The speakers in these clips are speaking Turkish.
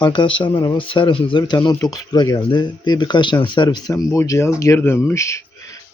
Arkadaşlar merhaba. Servisimize bir tane Note 9 Pro geldi. Bir birkaç tane servisten bu cihaz geri dönmüş.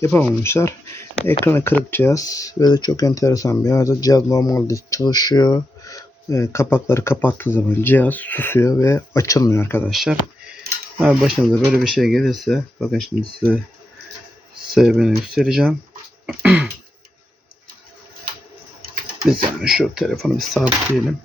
Yapamamışlar. Ekranı kırık cihaz. Ve de çok enteresan bir cihaz. Cihaz normalde çalışıyor. E, kapakları kapattığı zaman cihaz susuyor ve açılmıyor arkadaşlar. Abi başınıza böyle bir şey gelirse bakın şimdi size sebebini göstereceğim. bir saniye şu telefonu bir sabitleyelim.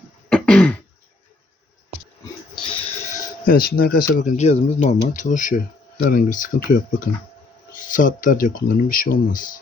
Evet şimdi arkadaşlar bakın cihazımız normal çalışıyor. Herhangi bir sıkıntı yok bakın. Saatlerce kullanın bir şey olmaz.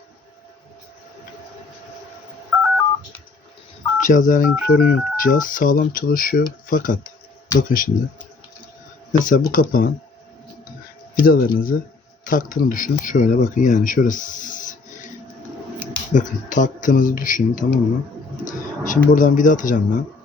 Cihaz herhangi bir sorun yok. Cihaz sağlam çalışıyor. Fakat bakın şimdi. Mesela bu kapağın vidalarınızı taktığını düşünün. Şöyle bakın yani şöyle bakın taktığınızı düşünün tamam mı? Şimdi buradan vida atacağım ben.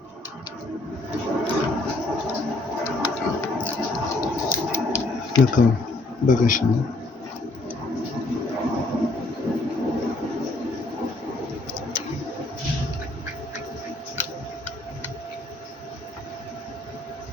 Bakalım. Bakın şimdi.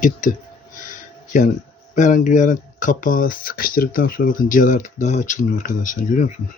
Gitti. Yani herhangi bir yere kapağı sıkıştırdıktan sonra bakın cihaz artık daha açılmıyor arkadaşlar. Görüyor musunuz?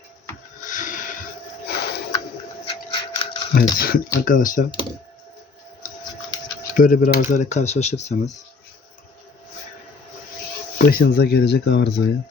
Evet arkadaşlar böyle bir arızayla karşılaşırsanız başınıza gelecek arızayı.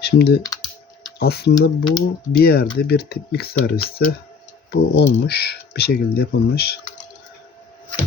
Şimdi aslında bu bir yerde bir teknik serviste bu olmuş. Bir şekilde yapılmış.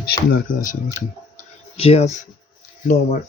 Şimdi arkadaşlar bakın. Cihaz normal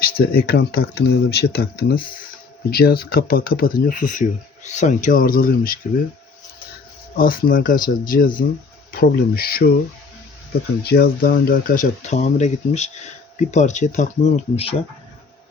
işte ekran taktınız ya da bir şey taktınız. Cihaz kapağı kapatınca susuyor. Sanki arızalıymış gibi. Aslında arkadaşlar cihazın problemi şu. Bakın cihaz daha önce arkadaşlar tamire gitmiş. Bir parçayı takmayı unutmuşlar.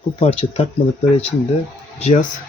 Bu parça takmadıkları için de cihaz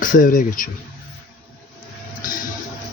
kısa evreye geçiyor.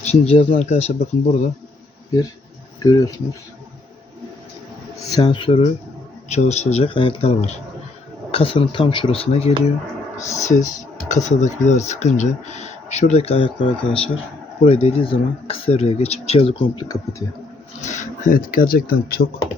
Şimdi cihazın arkadaşlar bakın burada bir görüyorsunuz. Sensörü çalıştıracak ayaklar var. Kasanın tam şurasına geliyor. Siz kasadaki vidaları sıkınca şuradaki ayaklar arkadaşlar buraya değdiği zaman kısa evreye geçip cihazı komple kapatıyor. Evet gerçekten çok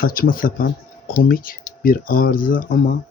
saçma sapan komik bir arıza ama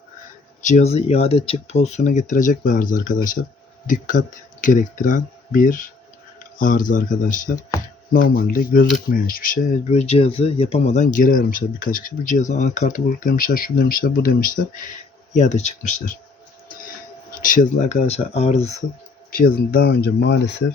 cihazı iade edecek pozisyona getirecek bir arıza arkadaşlar. Dikkat gerektiren bir arıza arkadaşlar. Normalde gözükmüyor hiçbir şey. Bu cihazı yapamadan geri vermişler birkaç kişi. Bu cihazın anakartı bozuk demişler, şu demişler, bu demişler. İade çıkmışlar. Cihazın arkadaşlar arızası cihazın daha önce maalesef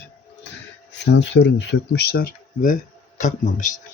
sensörünü sökmüşler ve takmamışlar.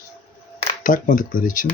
Takmadıkları için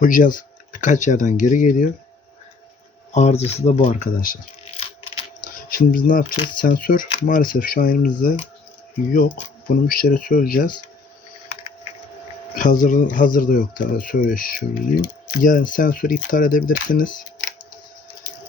bu cihaz birkaç yerden geri geliyor. Arızası da bu arkadaşlar. Şimdi biz ne yapacağız? Sensör maalesef şu an elimizde yok. Bunu müşteriye söyleyeceğiz. Hazır hazırda yok söyle söyleyeyim. Yani sensörü iptal edebilirsiniz.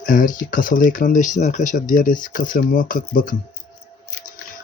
Eğer ki kasalı ekran değiştiğinde arkadaşlar diğer eski kasaya muhakkak bakın.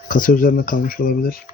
Kasa üzerine kalmış olabilir.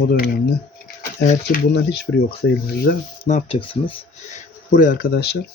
O da önemli. Eğer ki bunların hiçbiri yoksa elinizde ne yapacaksınız? Buraya arkadaşlar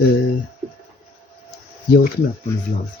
eee yalıtım yapmanız lazım.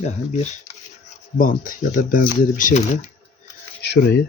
Yani bir bant ya da benzeri bir şeyle şurayı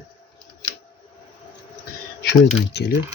şuraya denk geliyor.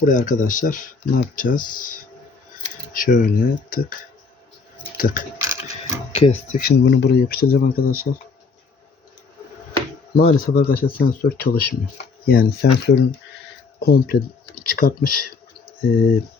Buraya arkadaşlar ne yapacağız? Şöyle tık tık kestik. Şimdi bunu buraya yapıştıracağım arkadaşlar. Maalesef arkadaşlar sensör çalışmıyor. Yani sensörün komple çıkartmış e,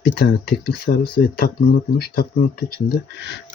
bir tane teknik servis ve takmayı unutmuş. Takmayı unuttuğu için de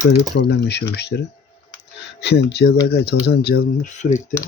böyle bir problem yaşıyor müşteri. Yani cihaz arkadaşlar çalışan cihazımız sürekli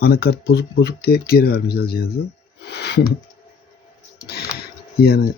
anakart bozuk bozuk diye geri vermeyeceğiz cihazı. yani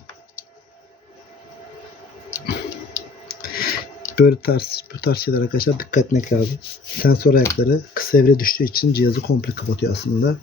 böyle tarz bu tarz şeyler arkadaşlar dikkat etmek lazım. Sensör ayakları kısa evre düştüğü için cihazı komple kapatıyor aslında.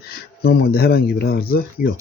Normalde herhangi bir arıza yok.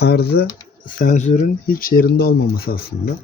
Arıza sensörün hiç yerinde olmaması aslında.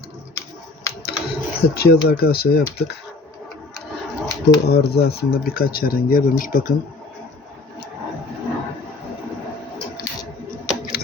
Cihaz arkadaşlar yaptık. Bu arıza aslında birkaç yerden dönmüş. Bakın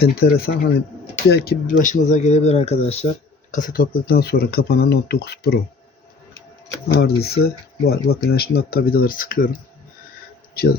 enteresan hani belki başımıza gelebilir arkadaşlar kasa topladıktan sonra kapanan Note 9 Pro arızası var. Bakın ben şimdi hatta vidaları sıkıyorum.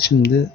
Şimdi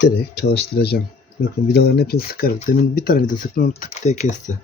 direkt çalıştıracağım. Bakın vidaların hepsini sıkarım. Demin bir tane vida sıktım onu tık diye kesti.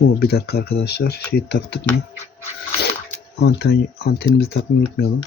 Oo, bir dakika arkadaşlar. Şeyi taktık mı? Anten, antenimizi takmayı unutmayalım.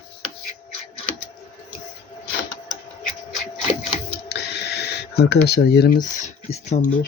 Arkadaşlar yerimiz İstanbul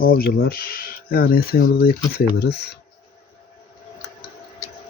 Avcılar. Yani Esenyurt'a da yakın sayılırız.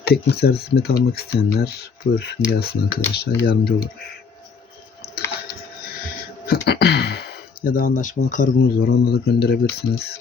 Teknik servis hizmeti almak isteyenler buyursun gelsin arkadaşlar. Yardımcı oluruz. ya da anlaşmalı kargomuz var. Onu da gönderebilirsiniz.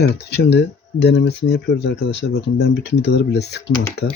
Evet şimdi denemesini yapıyoruz arkadaşlar. Bakın ben bütün vidaları bile sıktım hatta.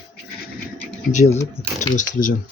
Cihazı çalıştıracağım.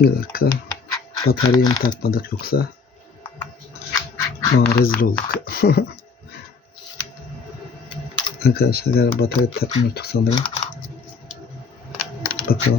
Bir dakika. Bataryayı mı takmadık yoksa? Aa, rezil olduk. Arkadaşlar galiba batarya takmıyorduk sanırım. Bakalım.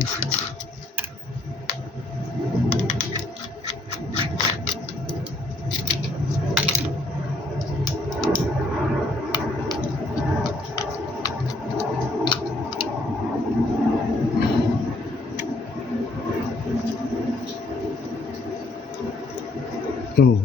Oo,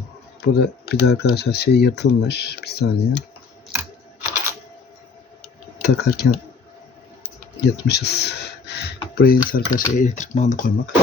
burada bir de arkadaşlar şey yırtılmış. Bir saniye. Takarken yırtmışız. Buraya ise arkadaşlar elektrik bandı koymak.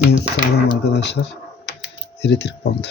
En sağlam arkadaşlar elektrik bandı.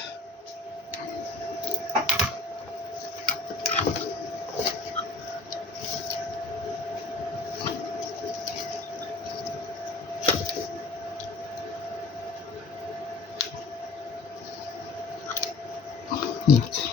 Evet.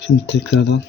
Şimdi tekrardan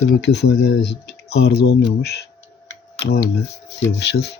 de bakıyorsun arkadaşlar arıza olmuyormuş. Var mı? Diyormuşuz.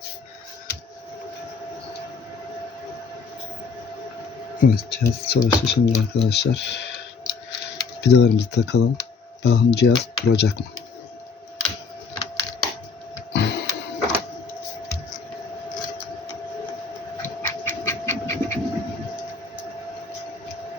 Evet cihaz çalıştı şimdi arkadaşlar. Vidalarımızı takalım. Bakalım cihaz duracak mı?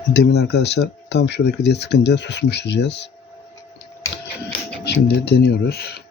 Demin arkadaşlar tam şuradaki vidayı sıkınca susmuştu cihaz. Şimdi deniyoruz.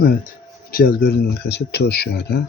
Evet. Cihaz gördüğünüz arkadaşlar çalışıyor hala.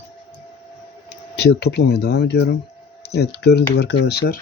Cihazı toplamaya devam ediyorum. Evet gördüğünüz gibi arkadaşlar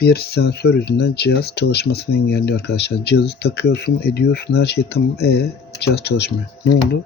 bir sensör yüzünden cihaz çalışmasını engelliyor arkadaşlar. Cihazı takıyorsun, ediyorsun, her şey tamam. E cihaz çalışmıyor. Ne oldu?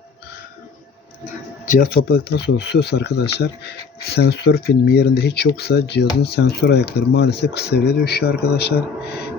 Cihaz topladıktan sonra sus arkadaşlar. Sensör filmi yerinde hiç yoksa cihazın sensör ayakları maalesef kısa devreye düşüyor arkadaşlar.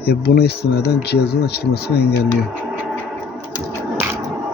E, buna istinaden cihazın açılmasını engelliyor.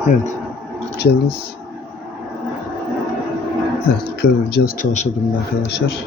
Evet. Cihazımız Evet çalışıyor durumda arkadaşlar.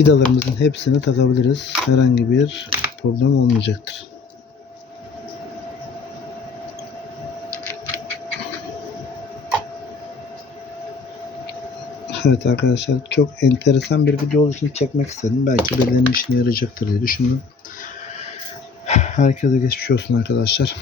Vidalarımızın hepsini takabiliriz. Herhangi bir problem olmayacaktır. Evet arkadaşlar çok enteresan bir video olduğu için çekmek istedim. Belki benim işine yarayacaktır diye düşündüm. Herkese geçmiş olsun arkadaşlar.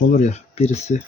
Olur ya birisi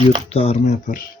YouTube'da arama yapar.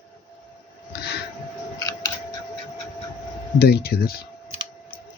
Denk gelir.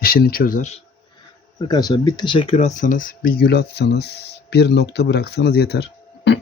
İşini çözer. Arkadaşlar bir teşekkür atsanız, bir gül atsanız, bir nokta bıraksanız yeter.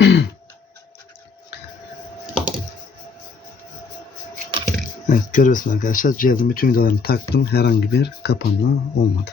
evet görüyorsunuz arkadaşlar cihazın bütün vidalarını taktım. Herhangi bir kapanma olmadı.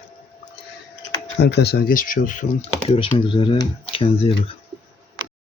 Arkadaşlar geçmiş olsun. Görüşmek üzere. Kendinize iyi bakın.